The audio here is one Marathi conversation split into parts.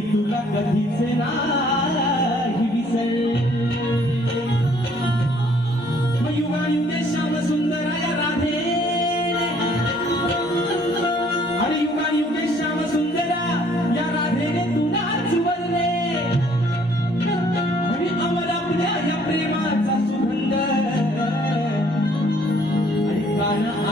मी तुला कधीच नाही विसर मयुगा युगे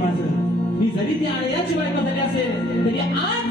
माझं. मी जरी ती आळ्याची बायको झाली असेल तरी आज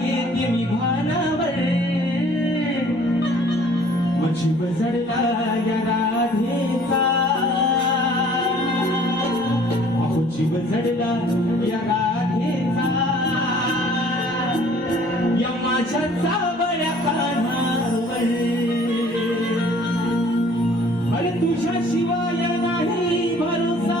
अरे तुझ्या शिवाय नाही भरोसा.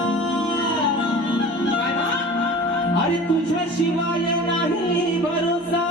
अरे तुझ्या शिवाय नाही भरोसा.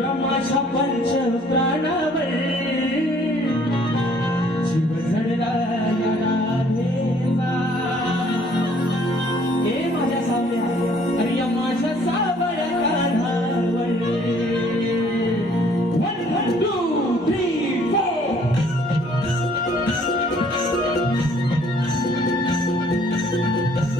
या माझ्या पंच प्राण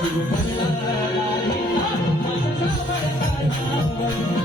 Thank you.